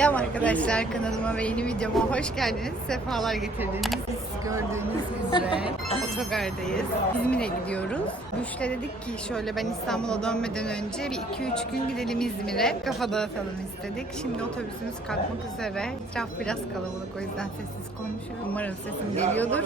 Selam arkadaşlar kanalıma ve yeni videoma hoş geldiniz. Sefalar getirdiniz. Siz gördüğünüz üzere otogardayız. İzmir'e gidiyoruz. Büş'le dedik ki şöyle ben İstanbul'a dönmeden önce bir 2-3 gün gidelim İzmir'e. Kafa dağıtalım istedik. Şimdi otobüsümüz kalkmak üzere. Etraf biraz kalabalık o yüzden sessiz konuşuyorum. Umarım sesim geliyordur.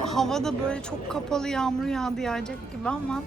Hava da böyle çok kapalı yağmur yağdı yağacak gibi ama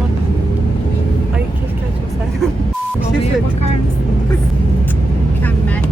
Ay keşke açmasaydın. Havaya bakar mısınız? Mükemmel.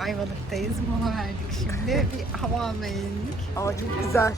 Ayvalık'tayız. Mola verdik şimdi. Bir hava almaya indik. Ama çok güzel.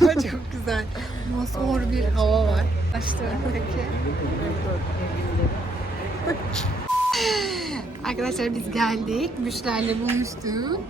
Hava çok güzel. Mosmor bir hava var. Peki. Arkadaşlar biz geldik. Büşlerle buluştuk.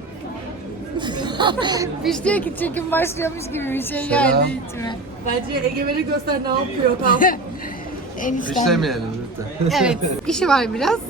Büş diyor ki çekim başlıyormuş gibi bir şey geldi içime. Bence Egemen'i göster ne yapıyor tam. Enişten. İşlemeyelim lütfen. Evet, işi var biraz.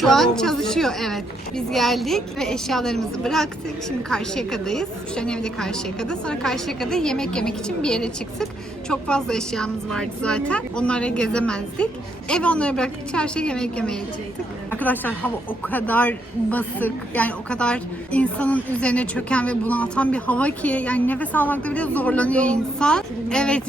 Şu an çalışıyor evet. Biz geldik ve eşyalarımızı bıraktık. Şimdi Karşıyaka'dayız. Müşterinin evi de Karşıyaka'da. Sonra Karşıyaka'da yemek yemek için bir yere çıktık. Çok fazla eşyamız vardı zaten. Onlara gezemezdik. Eve onları bıraktık. Çarşıya yemek yemeye çıktık. Arkadaşlar hava o kadar basık. Yani o kadar insanın üzerine çöken ve bunaltan bir hava ki yani nefes almakta bile zorlanıyor insan. Evet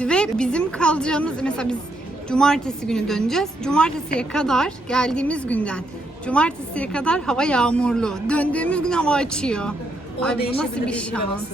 ve bizim kalacağımız mesela biz Cumartesi günü döneceğiz. Cumartesiye kadar geldiğimiz günden Cumartesiye kadar hava yağmurlu. Döndüğümüz gün hava açıyor. Ay bu nasıl bir şans.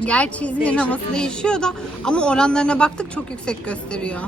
Gerçi İzmir'in havası değişiyor da ama oranlarına baktık çok yüksek gösteriyor.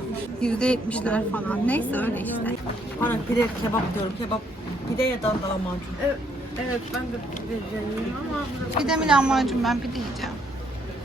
%70'ler falan. Neyse öyle işte. Bana pide kebap diyorum. Kebap pide ya da lahmacun. Evet ben de pideciyim ama Pide mi lahmacun ben pide yiyeceğim.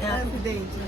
Yani pide yiyeceğim.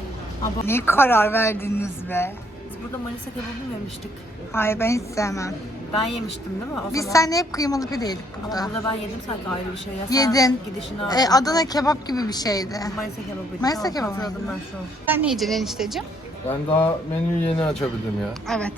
Ne karar verdiniz be? biz burada Manisa kebabı yemiştik. Hayır ben hiç sevmem. Ben yemiştim değil mi? O Biz zaman. seninle hep kıymalı pide yedik Ama burada. burada ben yedim sanki ayrı bir şey. Ya sen Yedin. Gidişini aldın. Adana kebap gibi bir şeydi. Manisa kebabıydı. Tamam, kebabı Hatırladım mıydı? ben şu an. Sen ne yiyeceksin enişteciğim? Ben daha menüyü yeni açabildim ya. Evet.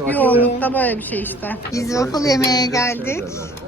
Vakit Yoğunluk da böyle bir şey işte. Biz waffle şey yemeye deneyecek geldik.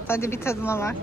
Hadi bir tadına bak.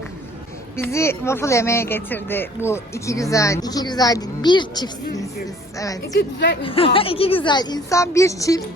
Bizi waffle yemeye getirdi bu iki güzel. iki güzel değil, bir çiftsiniz siz. Evet. İki güzel insan. iki güzel insan, bir çift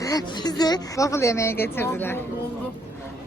bizi waffle yemeye getirdiler.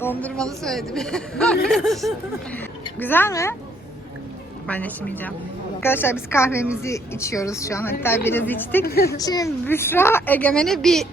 Dondurmalı söyledim. güzel mi? Ben içmeyeceğim. Arkadaşlar biz kahvemizi içiyoruz şu an. Hatta biraz içtik. Şimdi Büşra Egemen'e bir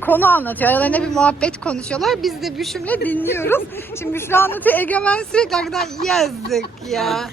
konu anlatıyor. Aralarında bir muhabbet konuşuyorlar. Biz de Büşüm'le dinliyoruz. Şimdi Büşra anlatıyor. Egemen sürekli arkadan yazdık ya.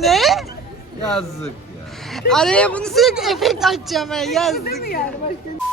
ne? Yazık ya. Araya bunu sürekli efekt açacağım. ben. Yazdık.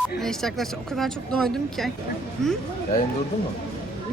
Neyse arkadaşlar o kadar çok doydum ki. Yayın durdu mu?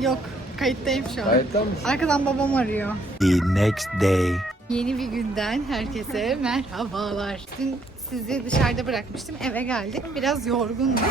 Yok kayıttayım şu an. Kayıttan mısın? Arkadan babam arıyor. The next day. Yeni bir günden herkese merhabalar. Dün sizi dışarıda bırakmıştım. Eve geldik. Biraz yorgundum.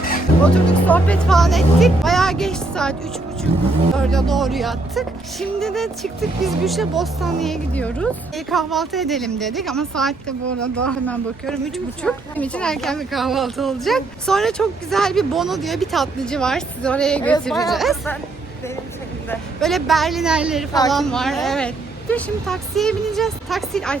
Oturduk sohbet falan ettik. Bayağı geçti saat. Üç buçuk. Dörde doğru yattık. Şimdi de çıktık biz Büş'le Bostanlı'ya gidiyoruz. E, kahvaltı edelim dedik ama saat de bu arada hemen bakıyorum. Üç buçuk. Bizim için erken bir kahvaltı olacak. Sonra çok güzel bir Bono diye bir tatlıcı var. Sizi oraya götüreceğiz. Ben benim. Böyle Berlinerleri falan var. Evet. Dur şimdi taksiye bineceğiz. Taksi... Ay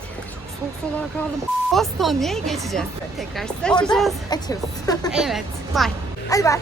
çok soğuk kaldım. Bostanlı'ya geçeceğiz. Tekrar size açacağız. Açarız. Evet. Bye. Hadi ben.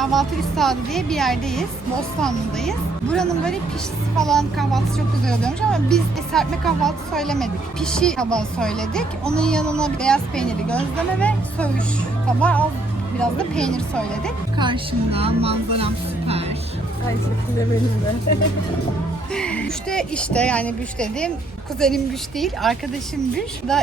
Kahvaltı üstadı diye bir yerdeyiz. Bostanlı'dayız. Buranın böyle pişisi falan kahvaltısı çok güzel oluyormuş ama biz serpme kahvaltı söylemedik. Pişi tabağı söyledik. Onun yanına beyaz peynirli gözleme ve söğüş tabağı az biraz da peynir söyledik. Karşımda manzaram süper. Ay şimdi benim de. Büşte işte yani Büş dediğim kuzenim Büş değil arkadaşım Büş da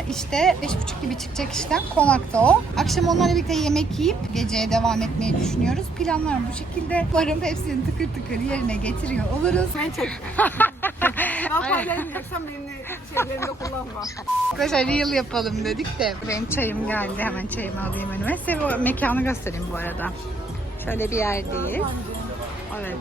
işte beş buçuk gibi çıkacak işten konakta o. Akşam onlarla birlikte yemek yiyip geceye devam etmeyi düşünüyoruz. Planlar bu şekilde. Umarım hepsini tıkır tıkır yerine getiriyor oluruz. Ben çek. Paylaşmayacaksan benim şeylerimi de kullanma. Arkadaşlar reel yapalım dedik de benim çayım geldi. Hemen çayımı alayım önüme. Size bu mekanı göstereyim bu arada. Şöyle bir yerdeyiz. Evet.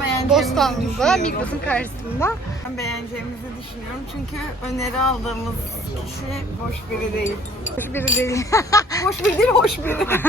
Beğeneceğimizi Bostanlı'da, düşünüyorum. Migros'un karşısında. Ben beğeneceğimizi düşünüyorum çünkü öneri aldığımız kişi boş biri değil. Hoş biri değil. Boş biri değil, hoş biri.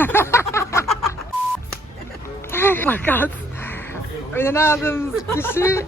Fakat önüne aldığımız kişi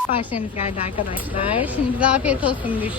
Siparişlerimiz geldi arkadaşlar. Şimdi bize afiyet olsun Büş.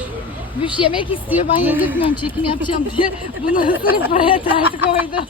Büş yemek istiyor. Ben yedirtmiyorum çekim yapacağım diye. Bunu ısırıp buraya ters koydu.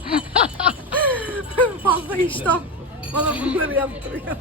Fazla iştah. Bana bunları yaptırıyor.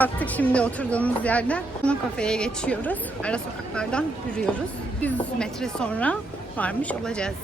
Baktık şimdi oturduğumuz yerden Kuna kafeye geçiyoruz. Ara sokaklardan yürüyoruz. 100 metre sonra varmış olacağız.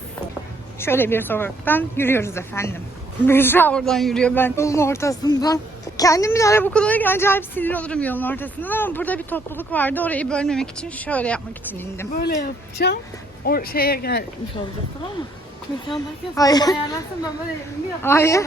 Şöyle bir sokaktan yürüyoruz efendim. Büşra oradan yürüyor ben yolun ortasından. Kendim bir araba kullanırken acayip sinir olurum yolun ortasından ama burada bir topluluk vardı. Orayı bölmemek için şöyle yapmak için indim. Böyle yapacağım. O şeye gelmiş olacak tamam mı? Mekandayken Hayır. ayarlarsın ben böyle elimi yapayım. Hayır.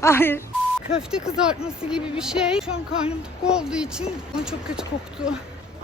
Hayır. Köfte kızartması gibi bir şey. Şu an karnım tok olduğu için bana çok kötü koktu.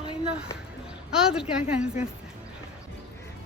Aynen. Aa dur gel kendiniz göster.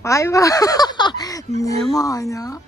Vay be. ne mana?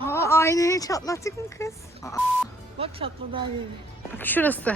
Aa aynayı çatlattık mı kız? Bak çatla daha gelin. Bak şurası.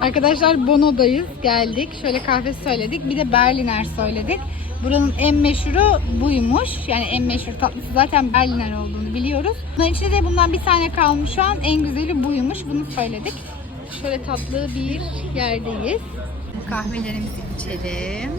Arkadaşlar Bono'dayız. Geldik. Şöyle kahve söyledik. Bir de Berliner söyledik. Buranın en meşhuru buymuş. Yani en meşhur tatlısı zaten Berliner olduğunu biliyoruz. Bunların içinde de bundan bir tane kalmış şu an. En güzeli buymuş. Bunu söyledik. Şöyle tatlı bir yerdeyiz. Kahvelerimizi içelim.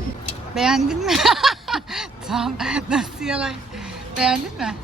Beğendin mi? tamam. Nasıl yalan? Beğendin mi?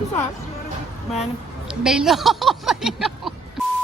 Güzel. Beğendim. Belli olmuyor.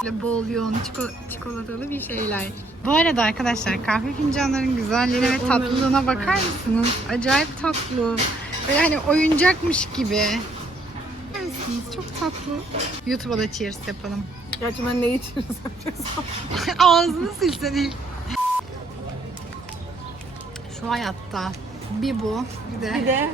Böyle bol yoğun çiko- çikolatalı bir şeyler. Bu arada arkadaşlar kahve fincanların güzelliğine ve tatlılığına bakar mısınız? Acayip tatlı. Böyle hani oyuncakmış gibi. Mısınız? Çok tatlı. YouTube'a da cheers yapalım. Gerçi ben ne içiyoruz. Ağzını silsen ilk. Şu hayatta bir bu bir de, Bir de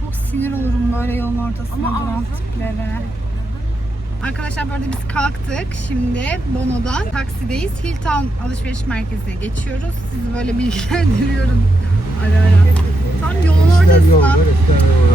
çok sinir olurum böyle yolun ortasında duran tiplere. Arkadaşlar arada biz kalktık. Şimdi Bono'dan taksideyiz. Hilltown alışveriş merkezine geçiyoruz. Sizi böyle bilgilendiriyorum. Ara ara. Tam yolun ortasında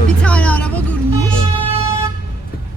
bir tane araba durmuş.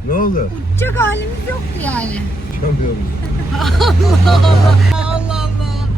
Ne oldu? Uçacak halimiz yoktu yani. Çıkamıyorum. Allah Allah.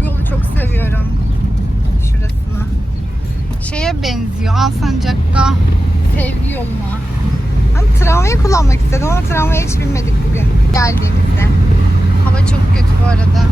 Bu yolu çok seviyorum. Şurasını. Şeye benziyor. Alsancak'ta sevgi yoluna. Ben tramvayı kullanmak istedim ama tramvaya hiç binmedik bugün geldiğimizde. Hava çok kötü bu arada.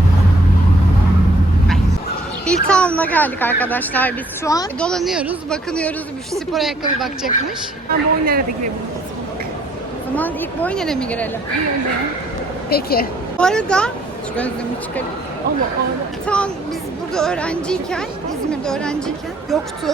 Hilltown'a geldik arkadaşlar. Biz şu an dolanıyoruz, bakınıyoruz. Bir spor ayakkabı bakacakmış. ben bu oyun nerede girebilirim? O zaman ilk Boyner'e mi girelim? Peki. Bu arada şu gözlüğümü çıkarayım. Allah Allah. Tam biz burada öğrenciyken, İzmir'de öğrenciyken yoktu.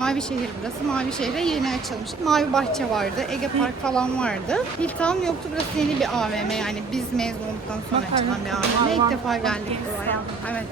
Mavi şehir burası. Mavi şehre yeni açılmış. Mavi bahçe vardı. Ege Park falan vardı. Hilltown yoktu. Burası yeni bir AVM yani biz mezun olduktan sonra açılan bir AVM. İlk defa geldik buraya. Evet.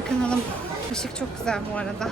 Bakınalım. Işık çok güzel bu arada.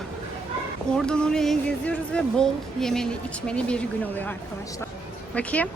Oradan oraya geziyoruz ve bol yemeli, içmeli bir gün oluyor arkadaşlar. Bakayım.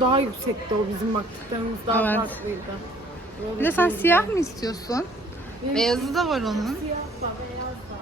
Daha yüksekti o bizim baktıklarımız daha Evet. farklıydı. Bir de sen siyah mı istiyorsun? Beyazı da var onun. Siyah da beyaz da.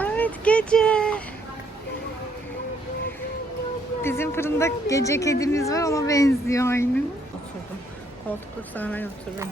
Evet gece. Bizim fırında gece kedimiz var ona benziyor aynı. Oturdum. Koltuk hemen otururum.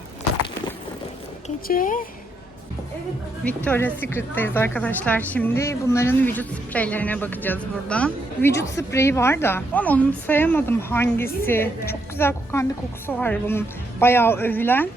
Gece. Victoria's Secret'teyiz arkadaşlar şimdi. Bunların vücut spreylerine bakacağız buradan. Vücut spreyi var da ama onu sayamadım hangisi. Çok güzel kokan bir kokusu var bunun. Bayağı övülen.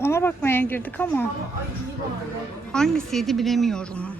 Ona bakmaya girdik ama hangisiydi bilemiyorum.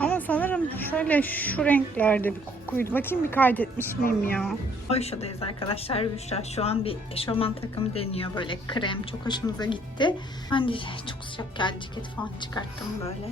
Ama sanırım şöyle şu renklerde bir kokuydu. Bakayım bir kaydetmiş miyim ya? Oyşa'dayız arkadaşlar. Büşra şu an bir eşofman takımı deniyor. Böyle krem. Çok hoşumuza gitti. Ben de çok sıcak geldi. Ceket falan çıkarttım böyle.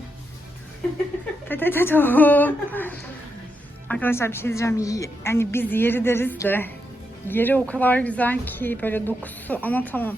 Tetetetum. Arkadaşlar bir şey diyeceğim. Yani biz yeri deriz de yeri o kadar güzel ki böyle dokusu anlatamam.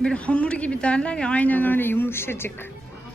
Böyle hamur gibi derler ya aynen öyle yumuşacık.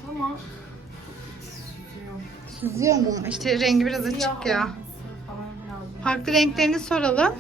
Ama Süzüyor mu? İşte rengi biraz açık ya. Farklı renklerini soralım.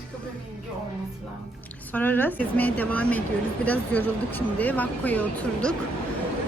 Sorarız. Gezmeye devam ediyoruz. Biraz yorulduk şimdi. Vakko'ya oturduk.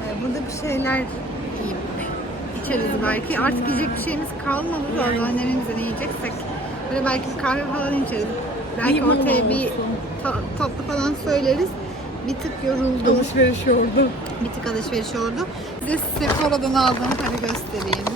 Ee, Burada bir şeyler yiyip içeriz belki. Artık yiyecek bir şeyimiz kalmadı. Yani. Annemize ne yiyeceksek. Böyle belki kahve falan içeriz. Belki ortaya bir ta- tatlı falan söyleriz. Bir tık yoruldum. Alışveriş oldu. Bir tık alışveriş oldu. Size Sephora'dan aldığım farı göstereyim.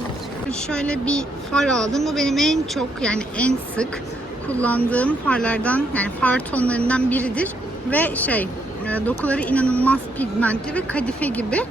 Şöyle bir far aldım. Bu benim en çok yani en sık kullandığım farlardan yani far tonlarından biridir. Ve şey e, dokuları inanılmaz pigmentli ve kadife gibi.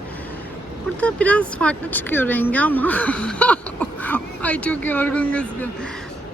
Burada biraz farklı çıkıyor rengi ama ay çok yorgun gözüküyor.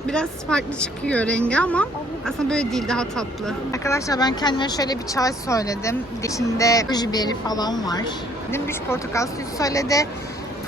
Biraz farklı çıkıyor rengi ama aslında böyle değil daha tatlı. Arkadaşlar ben kendime şöyle bir çay söyledim. İçinde goji berry falan var. Dimbiş portakal suyu söyledi.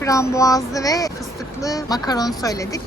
Frambuazlı ve fıstıklı makaron söyledik.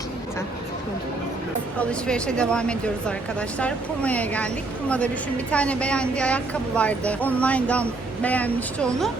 Alışverişe devam ediyoruz arkadaşlar. Puma'ya geldik. Puma'da düşün bir tane beğendiği ayakkabı vardı. Online'dan beğenmişti onu.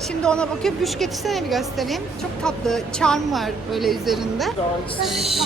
Şimdi ona bakıyor. Büş getirsene bir göstereyim. Çok tatlı. Charm var böyle üzerinde.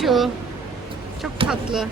Şu. Çok tatlı.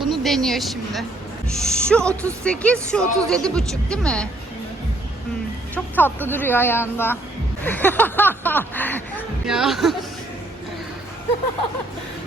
Bunu deniyor şimdi. Şu 38, şu 37 buçuk değil mi? Hmm, Çok tatlı duruyor ayağında. ya.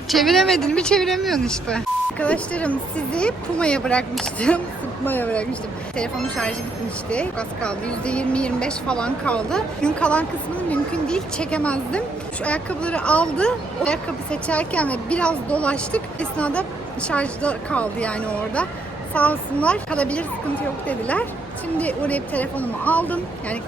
Çeviremedin mi çeviremiyorsun işte. Arkadaşlarım sizi Puma'ya bırakmıştım. Sıkmaya bırakmıştım. Telefonun şarjı bitmişti. Az kaldı. %20-25 falan kaldı. Günün kalan kısmını mümkün değil çekemezdim. Şu ayakkabıları aldı. O ayakkabı seçerken ve biraz dolaştık. Esnada şarjda kaldı yani orada. Sağ olsunlar kalabilir sıkıntı yok dediler. Şimdi uğrayıp telefonumu aldım. Yani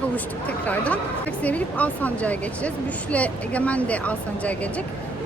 kavuştuk tekrardan. Taksiye binip Alsancak'a geçeceğiz. Büş'le Egemen de Alsancak'a gelecek.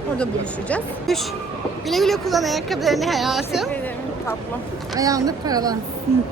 Orada buluşacağız. Büş. Güle güle kullan ayakkabılarını hayatım. Tatlı. Ayağında paralansın.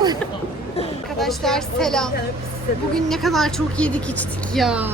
Arkadaşlar selam. Bugün ne kadar çok yedik içtik ya.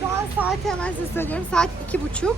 Şu an saat hemen size söylüyorum. Saat iki buçuk.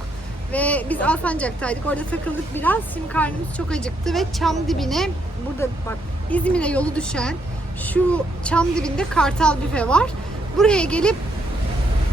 Ve biz Alsancak'taydık. Orada takıldık biraz. Şimdi karnımız çok acıktı ve çam dibine burada bak İzmir'e yolu düşen şu çam dibinde Kartal büfe var. Buraya gelip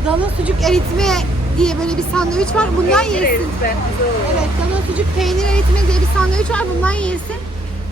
dana sucuk eritme diye böyle bir sandviç var. Bundan yesin. Evet, dana sucuk peynir eritme diye bir sandviç var. Bundan yesin.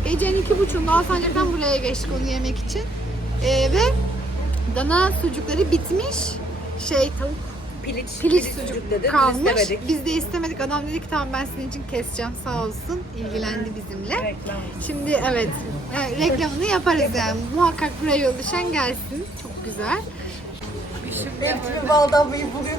Gecenin iki buçuğunda Alsancak'tan buraya geçtik onu yemek için. Ee, ve dana sucukları bitmiş. Şey tavuk Piliç, piliç sucuk dedi. kalmış. Biz istemedik. Biz de istemedik. Adam dedi ki tamam ben sizin için keseceğim sağ olsun. İlgilendi bizimle. Reklam. Şimdi evet, evet reklamını yaparız yani. Muhakkak buraya yol düşen gelsin. Çok güzel. Hepsi baldabıyı buluyor.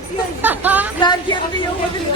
Her yerini yapabilir.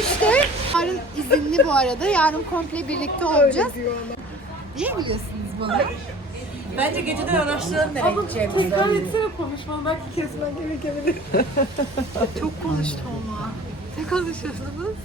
İşte yarın izinli bu arada. Yarın komple birlikte olacağız. Niye gülüyorsunuz bana? Bence geceden araştıralım nereye gideceğimizi. etsene konuşmanı belki kesmen gerekebilir. Çok konuştum ama. Ne konuşuyorsunuz?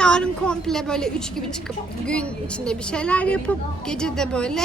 Yarın komple böyle 3 gibi çıkıp gün içinde bir şeyler yapıp gece de böyle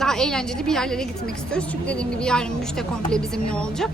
daha eğlenceli bir yerlere gitmek istiyoruz. Çünkü dediğim gibi yarın müşte komple bizimle olacak.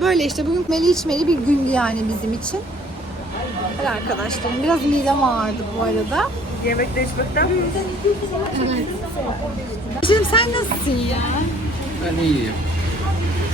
Böyle işte bugün meli içmeli bir gündü yani bizim için. Hadi arkadaşlarım biraz midem ağrıdı bu arada. Yemekte içmekten mi? Evet. Şimdi sen nasılsın ya? Ben iyiyim.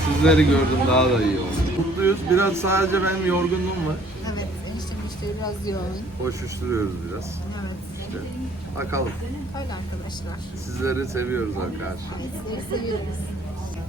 Sizleri gördüm daha da iyi oldum. Mutluyuz. Biraz sadece benim yorgunluğum var. Evet, eniştem işte biraz yoğun. Koşuşturuyoruz biraz. Evet. İşte bakalım. Öyle arkadaşlar. Sizleri seviyoruz arkadaşlar. Sizleri seviyoruz.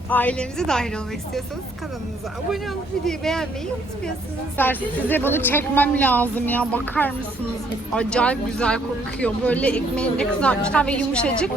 Ailemize dahil olmak istiyorsanız kanalımıza abone olup videoyu beğenmeyi unutmuyorsunuz. Size bunu çekmem lazım ya. Bakar mısınız? Acayip güzel kokuyor. Böyle ekmeğini de kızartmışlar ve yumuşacık.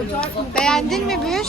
Beğendin mi Büş?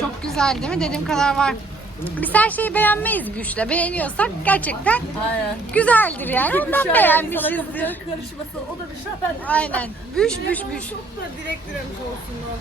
Çok güzel değil mi? Dediğim kadar var. Biz her şeyi beğenmeyiz güçle. Beğeniyorsak gerçekten Aynen. güzeldir yani. Ondan beğenmişizdir. Karışması o da bir şey. Aynen. Büş büş büş. Çok da direkt direnç olsunlar.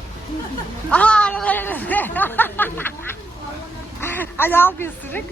Aha aralarında. Hadi al bir ısırık.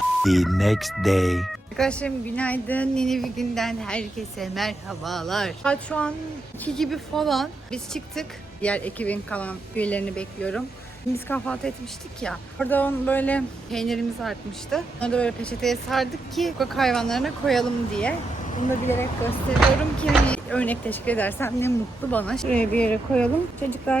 The next day. Arkadaşlarım günaydın. Yeni bir günden herkese merhabalar. Saat şu an 2 gibi falan. Biz çıktık. Diğer ekibin kalan üyelerini bekliyorum. Biz kahvaltı etmiştik ya. Orada onun böyle peynirimiz artmıştı. Onu da böyle peçeteye sardık ki sokak hayvanlarına koyalım diye. Bunu da bilerek gösteriyorum ki hani örnek teşkil edersem ne mutlu bana. Şuraya bir yere koyalım. Çocuklar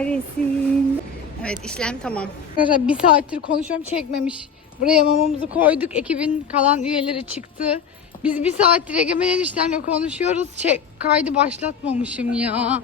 yesin. Evet işlem tamam. Arkadaşlar bir saattir konuşuyorum çekmemiş. Buraya mamamızı koyduk. Ekibin kalan üyeleri çıktı. Biz bir saattir Egemen eniştemle konuşuyoruz. Çek, kaydı başlatmamışım ya.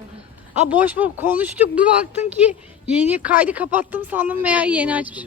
Aa, boş boş konuştuk bir baktım ki yeni kaydı kapattım sandım meğer yeni açmış.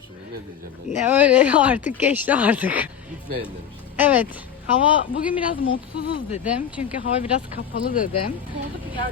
Ne öyle artık geçti artık. Gitmeyin demiş. Evet. Hava bugün biraz mutsuzuz dedim. Çünkü hava biraz kapalı dedim.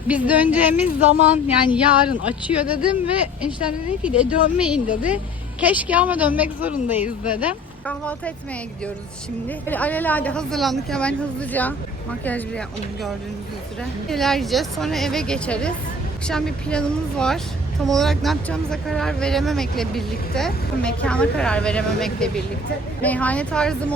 Biz döneceğimiz zaman yani yarın açıyor dedim ve eniştem dedi ki "E, dönmeyin dedi. Keşke ama dönmek zorundayız dedim. Kahvaltı etmeye gidiyoruz şimdi. Böyle alelade hazırlandık hemen hızlıca. Makyaj bile yapmadım gördüğünüz üzere. Neler yiyeceğiz sonra eve geçeriz. Akşam bir planımız var. Tam olarak ne yapacağımıza karar verememekle birlikte, mekana karar verememekle birlikte meyhane tarzı mı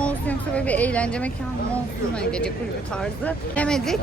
olsun yoksa böyle bir eğlence mekanı mı olsun hani gece kulübü tarzı demedik.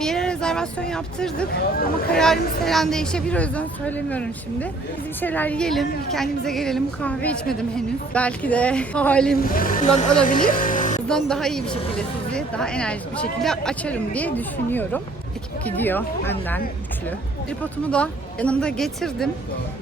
Bir yere rezervasyon yaptırdık ama kararımız her an değişebilir o yüzden söylemiyorum şimdi. Biz bir şeyler yiyelim, kendimize gelelim. Kahve içmedim henüz. Belki de halimden olabilir. Bundan daha iyi bir şekilde sizi daha enerjik bir şekilde açarım diye düşünüyorum. Ekip gidiyor benden üçlü. Tripodumu da yanımda getirdim.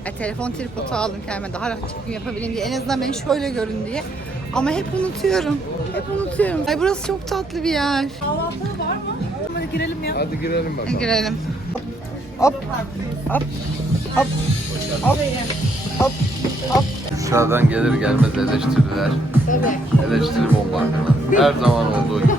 E, telefon tripodu aldım kendime daha rahat çekim yapabileyim diye. En azından beni şöyle görün diye. Ama hep unutuyorum. Hep unutuyorum. Ay burası çok tatlı bir yer. Hadi girelim ya. Hadi girelim bakalım. Girelim. Hop. Hop. Hop. Hop. Hop. Hop. Dışarıdan gelir gelmez eleştiriler. Evet. Eleştiri bombardımanı. Her zaman olduğu gibi.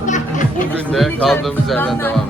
Bugün de kaldığımız yerden devam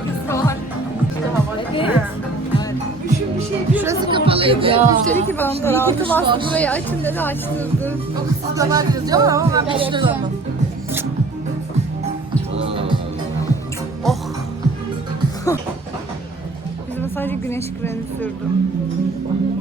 edeceğiz. Şurası kapalıydı. Müşteri ki bana daraldı. bastı burayı açın dedi açtırdı. Siz var yazıyor ama ben müşteri Oh. Yüzüme sadece güneş kremi sürdüm.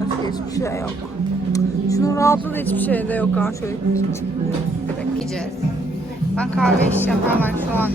Başka hiçbir şey yok. Şunun rahatlığı da hiçbir şeyde yok ha. Şöyle bekleyeceğiz. Ben kahve içeceğim hemen şu an.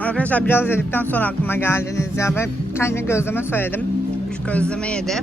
Arkadaşlar biraz yedikten sonra aklıma geldiniz ya. Ben kendime gözleme söyledim. Güç gözleme yedi.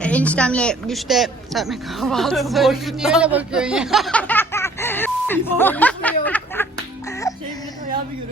E, eniştemle güçte serpme kahvaltı söyledik. Niye öyle bakıyorsun ya?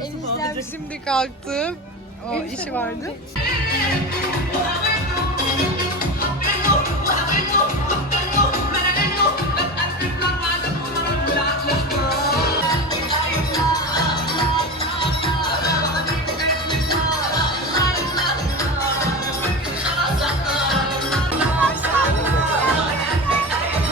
Eniştem şimdi kalktı. O işi vardı.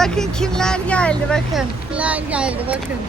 Bakın kimler geldi bakın. Kimler geldi bakın.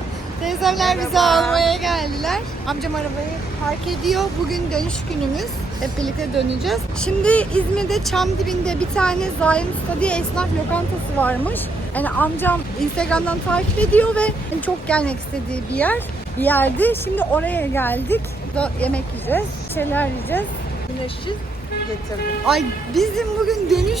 Teyzemler bizi almaya geldiler. Amcam arabayı park ediyor. Bugün dönüş günümüz. Hep birlikte döneceğiz. Şimdi İzmir'de Çamdibi'nde bir tane Zaim Usta diye esnaf lokantası varmış. Yani amcam Instagram'dan takip ediyor ve çok gelmek istediği bir yer. Bir yerdi. Şimdi oraya geldik. Burada yemek yiyeceğiz. Şeyler yiyeceğiz. Güneşeceğiz. getirdim. Ay bizim bugün dönüş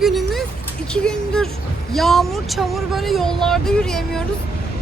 günümüz. iki gündür yağmur, çamur böyle yollarda yürüyemiyoruz.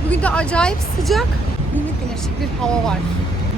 Bugün de acayip sıcak. Günlük güneşlik bir hava var.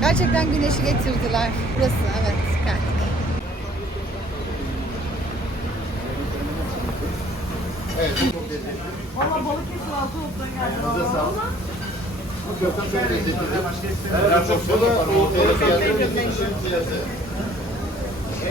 Gerçekten güneşi getirdiler. Burası evet geldik.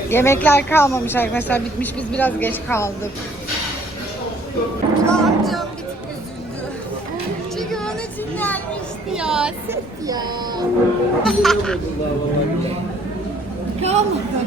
Yemekler kalmamış arkadaşlar. Bitmiş. Biz biraz geç kaldık. Amcam bir tık üzüldü. Çünkü onun için gelmişti ya. Set ya. Kalmadı.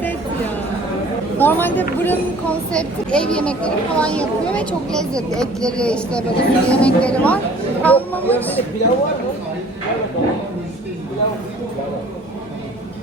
Set ya. Normalde buranın konsepti ev yemekleri falan yapıyor ve çok lezzetli. Etleri işte böyle sulu yemekleri var. Kalmamış.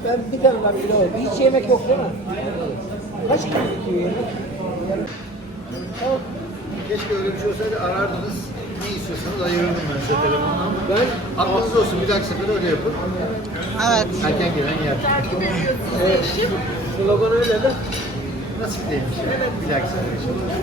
Ben bir tane ben bile oldu. Hiç yemek yok değil mi? Kaç kilo? Keşke öyle bir şey olsaydı arardınız. Ne istiyorsanız ayırırdım ben size telefonla ama ben aklınızda olsun bir dahaki sefer öyle yapın. Evet. Erken gelen yer. Slogan öyle de. Nasip değilmiş yani. Bir dahaki sefer inşallah.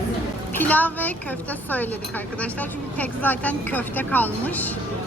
Pilav ve köfte söyledik arkadaşlar. Çünkü tek zaten köfte kalmış.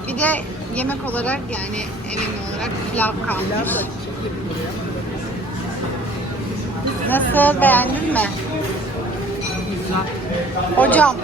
Bir de yemek olarak yani yemeği olarak pilav kalmış. Nasıl beğendin mi? Hocam.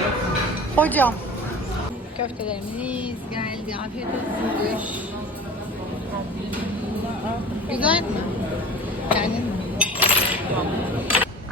Hocam. Köftelerimiz geldi. Afiyet olsun. Güzel mi? Mi?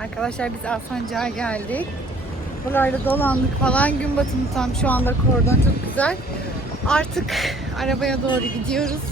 Arkadaşlar biz Alsancak'a geldik. Buralarda dolandık falan. Gün batımı tam şu anda kordon çok güzel. Artık arabaya doğru gidiyoruz.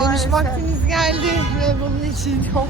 Dönüş vaktimiz geldi ve bunun için çok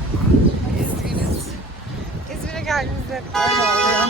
geldiğinizde hep böyle oluyor.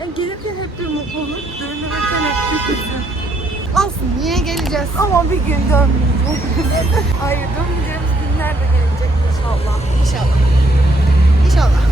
Yani gelirken hep bir mutluluk, dönülürken hep bir kızım. Olsun niye geleceğiz ama bir gün dönmeyeceğiz. Hayır dönmeyeceğimiz günler de gelecek inşallah. İnşallah. İnşallah.